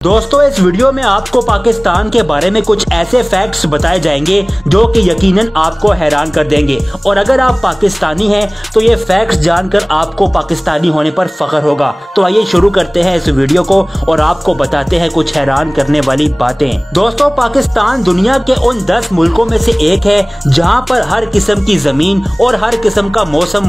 दोस्तों, इस वीडियो में आपको पाकिस्तान के बारे में कुछ ऐसे फैक्ट्स बताए जाएँगे जो कि यकीनन आपको हैरान कर देंगे। और अगर आप पाकिस्तानी हैं तो ये फैक्ट्स जानकर आपको पाकिस्तानी होने पर फख्र होगा। तो आइए शुरू करते हैं इस वीडियो को और आपको बताते हैं कुछ हैरान करने वाली बातें। दोस्तों, पाकिस्तान दुनिया के उन दस मुल्कों में से एक है, जहाँ पर हर किस्म की ज़मीन और हर किस्म का मौसम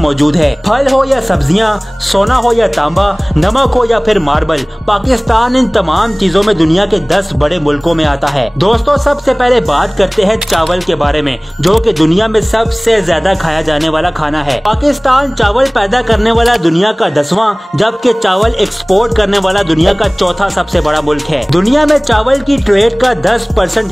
मौजूद है। फल हो या सब्ज़ियाँ, सोना हो या तांबा, नमक हो या फिर मार्बल, पाकिस्तान इन तमाम चीज़ों में दुनिया के 10 बड़े मुल्कों में आता है। दोस्तों, सबसे पहले बात करते हैं चावल के बारे में, जो कि दुनिया में सबसे ज़्यादा खाया जाने वाला खाना है। पाकिस्तान चावल पैदा करने वाला दुनिया का दसवां, जबकि चावल एक्सपोर्ट करने वाला दुनिया का चौथा सबसे बड़ा मुल्क है। दुनिया में चावल की ट्रेड का दस परसेंट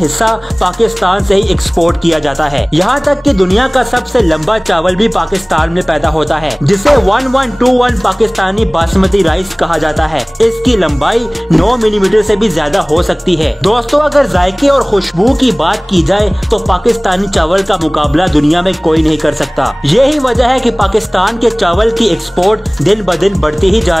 हिस्सा पाकिस्तान से ही एक्सपोर्ट किया जाता है। यहाँ तक कि दुनिया का सबसे लंबा चावल भी पाकिस्तान में पैदा होता है, जिसे one one two one Pakistani basmati rice कहा जाता है। इसकी लंबाई 9 मिलीमीटर से भी ज़्यादा हो सकती है। दोस्तों, अगर जायके और खुशबू की बात की जाए तो पाकिस्तानी चावल का मुकाबला दुनिया में कोई नहीं कर सकता। यही वजह है कि पाकिस्तान के चावल की एक्सपोर्ट दिन ब दिन बढ़ती ही जा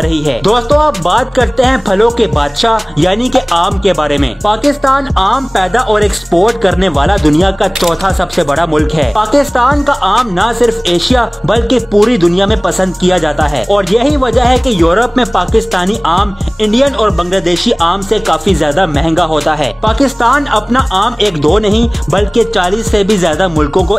रही है। दोस्तों, अब बात करते हैं फलों के बादशाह, यानी के आम के बारे में। पाकिस्तान आम पैदा और एक्सपोर्ट करने वाला दुनिया का चौथा सबसे बड़ा मुल्क है। पाकिस्तान का आम न सिर्फ़ एशिया, बल्कि पूरी दुनिया में पसंद किया जाता है। और यही वजह है कि यूरोप में पाकिस्तानी आम, इंडियन और बांग्लादेशी आम से काफ़ी ज़्यादा महँगा होता है। पाकिस्तान अपना आम एक दो नहीं, बल्कि 40 से भी ज़्यादा मुल्कों को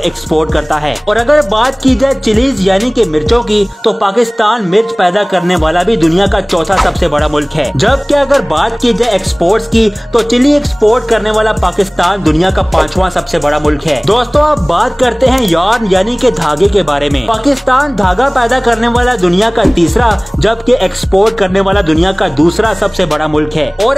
एक्सपोर्ट करता है। और अगर बात की जाए चिलीज, यानी कि मिर्चों की तो पाकिस्तान मिर्च पैदा करने वाला भी दुनिया का चौथा सबसे बड़ा मुल्क है। जबकि अगर बात की जाए एक्सपोर्ट्स की तो चिली एक्सपोर्ट करने वाला पाकिस्तान दुनिया का पांचवा सबसे बड़ा मुल्क है। दोस्तों, अब बात करते हैं यार्न, यानी के धागे के बारे में। पाकिस्तान धागा पैदा करने वाला दुनिया का तीसरा, जबकि एक्सपोर्ट करने वाला दुनिया का दूसरा सबसे बड़ा मुल्क है। और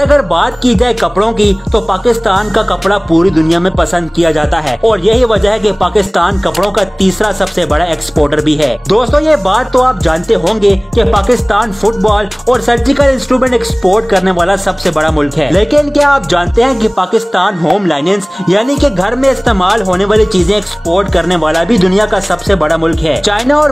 अगर बात की जाए कपड़ों की तो पाकिस्तान का कपड़ा पूरी दुनिया में पसंद किया जाता है। और यही वजह है कि पाकिस्तान कपड़ों का तीसरा सबसे बड़ा एक्सपोर्टर भी है। दोस्तों, ये बात तो आप जानते होंगे कि पाकिस्तान फुटबॉल और सर्जिकल इंस्ट्रूमेंट एक्सपोर्ट करने वाला सबसे बड़ा मुल्क है। लेकिन क्या आप जानते हैं की पाकिस्तान होम लाइनेंस यानी की घर में इस्तेमाल होने वाली चीज़ें एक्सपोर्ट करने वाला भी दुनिया का सबसे बड़ा मुल्क है। चाइना और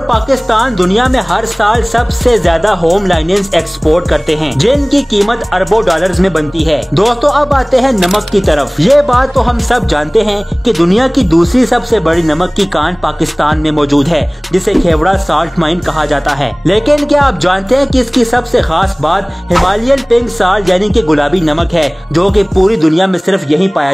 पाकिस्तान दुनिया में हर साल सबसे ज़्यादा होम लाइनेंस एक्सपोर्ट करते हैं, जिनकी कीमत अरबों में बनती है। दोस्तों, अब आते हैं नमक की तरफ़। ये बात तो हम सब जानते हैं कि दुनिया की दूसरी सबसे बड़ी नमक की कान पाकिस्तान में मौजूद है, जिसे खेवड़ा साल्ट माइन कहा जाता है। लेकिन क्या आप जानते हैं कि इसकी सबसे खास बात हिमालयन पिंक साल्ट यानी कि गुलाबी नमक है, जो कि पूरी दुनिया में सिर्फ़ यही पाया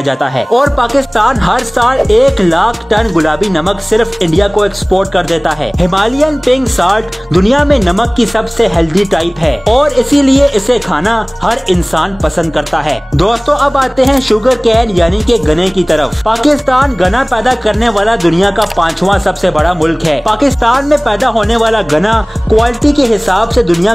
जाता है? और पाकिस्तान हर साल एक लाख टन गुलाबी नमक सिर्फ़ इंडिया को एक्सपोर्ट कर देता है। हिमालयन पिंक साल्ट दुनिया में नमक की सबसे हेल्दी टाइप है, और इसीलिए इसे खाना हर इंसान पसंद करता है। दोस्तों, अब आते हैं शुगर कैन यानी के गने की तरफ़। पाकिस्तान गना पैदा करने वाला दुनिया का पांचवा सबसे बड़ा मुल्क है। पाकिस्तान में पैदा होने वाला गना क्वालिटी के हिसाब से दुनिया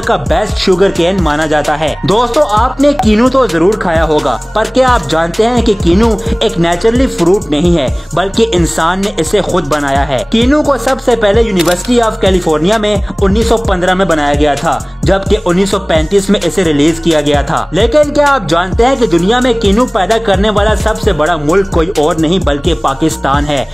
का बेस्ट शुगर कैन माना जाता है। दोस्तों, आपने कीनू तो ज़रूर खाया होगा, पर क्या आप जानते हैं कि कीनू एक नेचुरली फ्रूट नहीं है, बल्कि इंसान ने इसे खुद बनाया है। कीनू को सबसे पहले यूनिवर्सिटी ऑफ़ कैलिफ़ोर्निया में 1915 में बनाया गया था। जबकि 1935 में इसे रिलीज़ किया गया था। लेकिन क्या आप जानते हैं कि दुनिया में कीनू पैदा करने वाला सबसे बड़ा मुल्क कोई और नहीं, बल्कि पाकिस्तान है,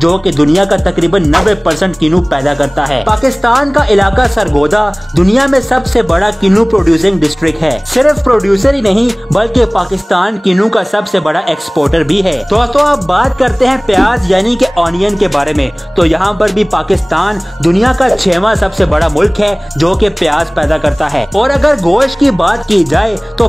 जो कि दुनिया का तकरीबन 90 परसेंट कीनू पैदा करता है। पाकिस्तान का इलाका सरगोदा, दुनिया में सबसे बड़ा कीनू प्रोड्यूसिंग डिस्ट्रिक्ट है। सिर्फ़ प्रोड्यूसर ही नहीं, बल्कि पाकिस्तान कीनू का सबसे बड़ा एक्सपोर्टर भी है। दोस्तों, अब बात करते हैं प्याज, यानी के ऑनियन के बारे में। तो यहाँ पर भी पाकिस्तान दुनिया का छवा सबसे बड़ा मुल्क है, जो कि प्याज पैदा करता है। और अगर गोश्त की बात की जाए तो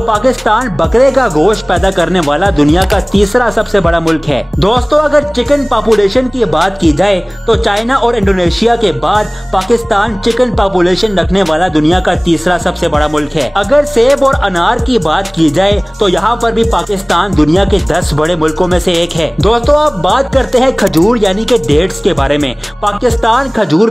पाकिस्तान बकरे का गोश्त पैदा करने वाला दुनिया का तीसरा सबसे बड़ा मुल्क है। दोस्तों, अगर चिकन पॉपुलेशन की बात की जाए तो चाइना और इंडोनेशिया के बाद पाकिस्तान चिकन पॉपुलेशन रखने वाला दुनिया का तीसरा सबसे बड़ा मुल्क है। अगर सेब और अनार की बात की जाए तो यहाँ पर भी पाकिस्तान दुनिया के दस बड़े मुल्कों में से एक है। दोस्तों आप बात करते हैं खजूर यानी के डेट्स के बारे में। पाकिस्तान खजूर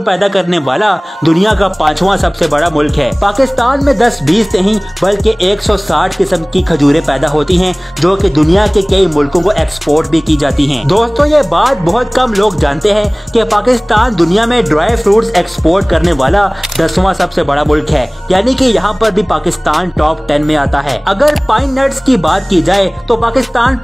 पैदा करने वाला दुनिया का पांचवा सबसे बड़ा मुल्क है। पाकिस्तान में 10-20 नहीं बल्कि 160 किस्म की खजूरें पैदा होती हैं, जो कि दुनिया के कई मुल्कों को एक्सपोर्ट भी की जाती हैं। दोस्तों, ये बात बहुत कम लोग जानते हैं कि पाकिस्तान दुनिया में ड्राई फ्रूट्स एक्सपोर्ट करने वाला दसवां सबसे बड़ा मुल्क है। यानी कि यहाँ पर भी पाकिस्तान टॉप टेन में आता है। अगर पाइन नट्स की बात की जाए तो पाकिस्तान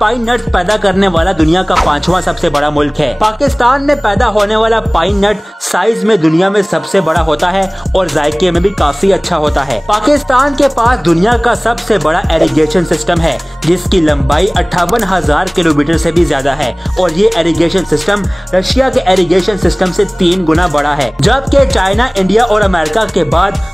पाइन नट्स पैदा करने वाला दुनिया का पांचवा सबसे बड़ा मुल्क है। पाकिस्तान में पैदा होने वाला पाइन नट साइज़ में दुनिया में सबसे बड़ा होता है और जायके में भी काफ़ी अच्छा होता होता है। पाकिस्तान के पास दुनिया का सबसे बड़ा एरीगेशन सिस्टम है, जिसकी लंबाई अट्ठावन हज़ार किलोमीटर से भी ज़्यादा है। और ये एरीगेशन सिस्टम रशिया के एरीगेशन सिस्टम से तीन गुना बड़ा है। जबकि चाइना, इंडिया और अमेरिका के बाद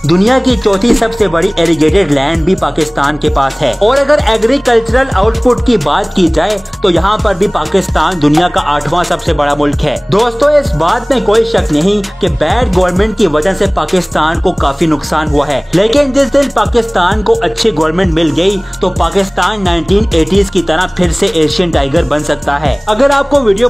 दुनिया की चौथी सबसे बड़ी एरीगेटेड लैंड भी पाकिस्तान के पास है। और अगर एग्रीकल्चरल आउटपुट की बात की जाए तो यहाँ पर भी पाकिस्तान दुनिया का आठवां सबसे बड़ा मुल्क है। दोस्तों, इस बात में कोई शक नहीं कि बैड गवर्नमेंट की वजह से पाकिस्तान को काफ़ी नुकसान हुआ है। लेकिन जिस दिन पाकिस्तान को अच्छी गवर्नमेंट मिल गई तो पाकिस्तान 1980s की तरह फिर से एशियन टाइगर बन सकता है। अगर आपको वीडियो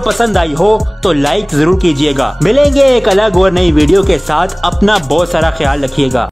पसंद आई हो तो लाइक ज़रूर कीजिएगा। मिलेंगे एक अलग और नई वीडियो के साथ। अपना बहुत सारा ख्याल रखिएगा।